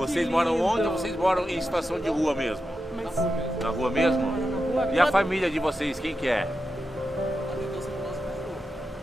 Vocês Que moram lindo. onde ou vocês moram em situação de rua mesmo? Mas- Na rua mesmo? Na rua. E a família de vocês, quem que é?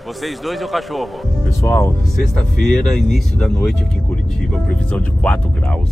Vocês dois e o cachorro. Pessoal, sexta-feira, início da noite aqui em Curitiba, previsão de 4 graus.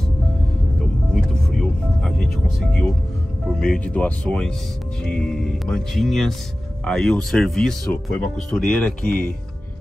Então, muito frio. A gente conseguiu, por meio de doações de mantinhas, aí o serviço foi uma costureira que,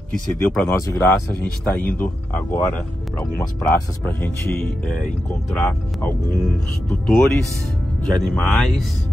que cedeu para nós de graça. A gente está indo agora para algumas praças para a gente é, encontrar alguns tutores de animais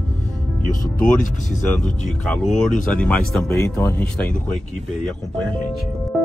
e os tutores precisando de calor e os animais também. Então a gente está indo com a equipe aí, acompanha a gente.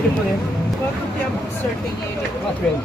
Quanto tempo que o senhor tem ele? Quatro anos.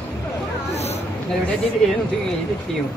Na verdade, ele, ele não tem, ele tem um.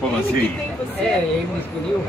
Como Ele assim? tem você? É, ele me escolheu.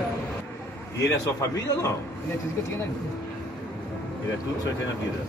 E ele é sua família ou não? Ele é tudo que eu tinha na vida. Ele é tudo que o senhor tem na vida.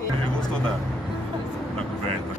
Ele gostou da, da coberta.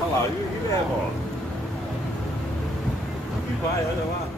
Olha lá, ele leva, ó. E vai, olha lá.